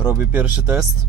Robię pierwszy test.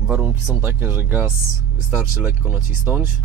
Warunki są takie, że gaz wystarczy lekko nacisnąć.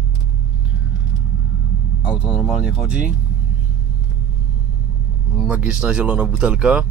Auto normalnie chodzi. Magiczna zielona butelka.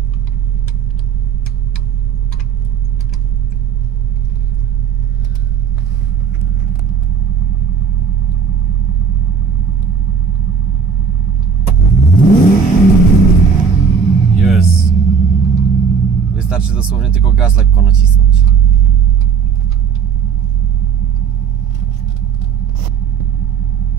Wystarczy dosłownie tylko gaz lekko nacisnąć.